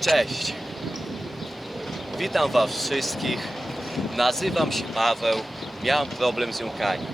Cześć. Witam Was wszystkich. Nazywam się Paweł. Miałem problem z jąkaniem.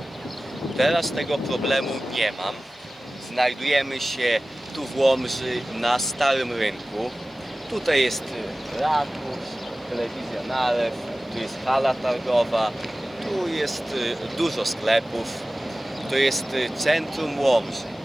Teraz tego problemu nie mam. Znajdujemy się tu w Łomży na Starym Rynku. Tutaj jest ratusz, telewizja Nalew, tu jest hala targowa, tu jest y, dużo sklepów. To jest y, centrum Łomży.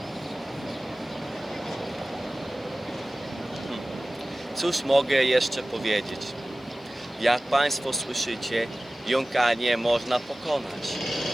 Cóż mogę jeszcze powiedzieć? Jak Państwo słyszycie, jąkanie można pokonać.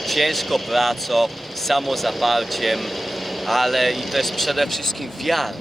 Ciężko pracą, samozaparciem, ale i też przede wszystkim wiarą,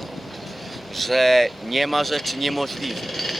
że nie ma rzeczy niemożliwych.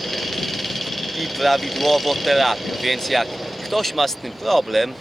I prawidłowo terapią. Więc jak ktoś ma z tym problem,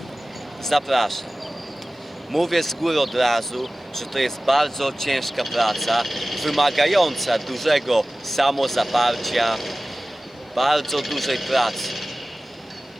zapraszam. Mówię z góry od razu, że to jest bardzo ciężka praca, wymagająca dużego samozaparcia, bardzo dużej pracy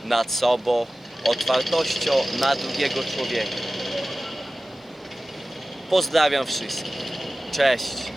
nad sobą, otwartością na drugiego człowieka. Pozdrawiam wszystkich. Cześć.